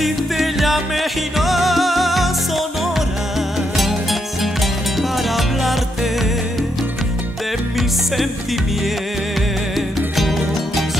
cintilla mejinas sonoras para hablarte de mis sentimientos.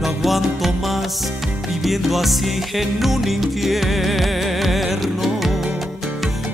No aguanto más viviendo así en un infierno.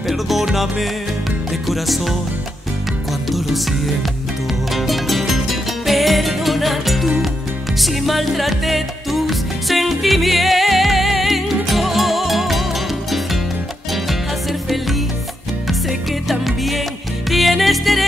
Perdóname de corazón cuando lo siento. Perdona tú si maltraté tus sentimientos. También tienes derecho.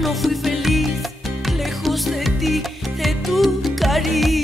No fui feliz lejos de ti, de tu cariño.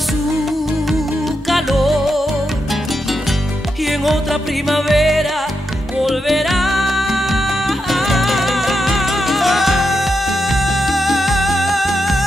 Su calor y en otra primavera volverá.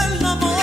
El amor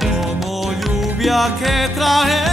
como lluvia que trae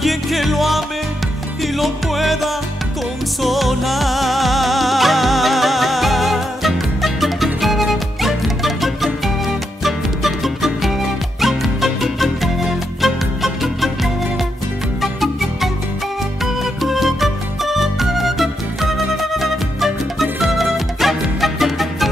Alguien que lo ame y lo pueda consolar.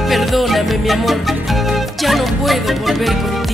Perdóname, mi amor, ya no puedo volver contigo.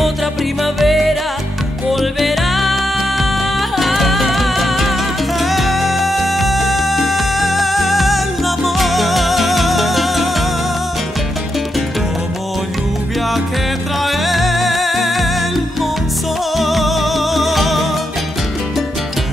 Otra primavera volverá. El amor como lluvia que trae el monzón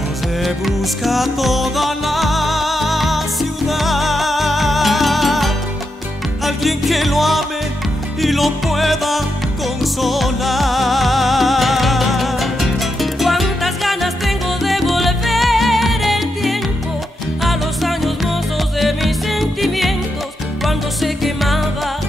no se busca toda la ciudad alguien que lo ame y lo pueda consolar Cuántas ganas tengo de volver el tiempo a los años mozos de mis sentimientos cuando se quemaba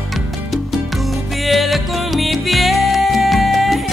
tu piel con mi piel.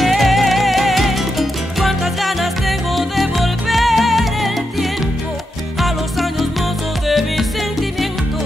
Cuántas ganas tengo de volver el tiempo a los años mozos de mis sentimientos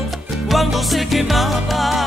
cuando se quemaba